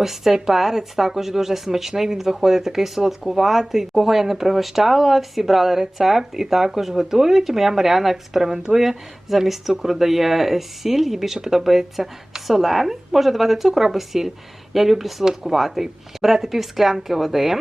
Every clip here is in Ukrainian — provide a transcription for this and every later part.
Ось цей перець також дуже смачний. Він виходить такий солодкуватий. Кого я не пригощала, всі брали рецепт і також готують. Моя Маріана експериментує, замість цукру дає сіль. Їй більше подобається солений. Може давати цукор або сіль. Я люблю солодкуватий. Берете пів склянки води,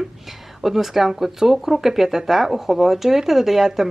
одну склянку цукру, кип'ятите, охолоджуєте, додаєте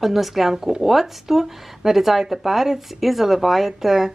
одну склянку оцту, нарізаєте перець і заливаєте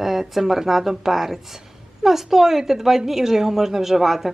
е, цим маринадом перець. Настоюєте два дні і вже його можна вживати.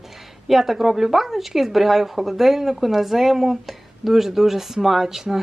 Я так роблю баночки і зберігаю в холодильнику на зиму. Дуже-дуже смачно.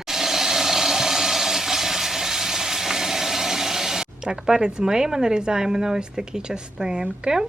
Так, перець миємо, нарізаємо на ось такі частинки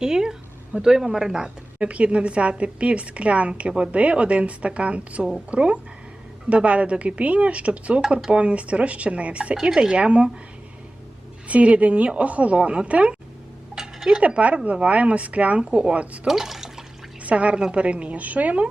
і готуємо маринад. Необхідно взяти пів склянки води, один стакан цукру, довели до кипіння, щоб цукор повністю розчинився. І даємо цій рідині охолонути. І тепер вливаємо склянку оцту. Все гарно перемішуємо.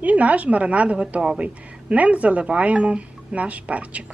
І наш маринад готовий. Ним заливаємо наш перчик.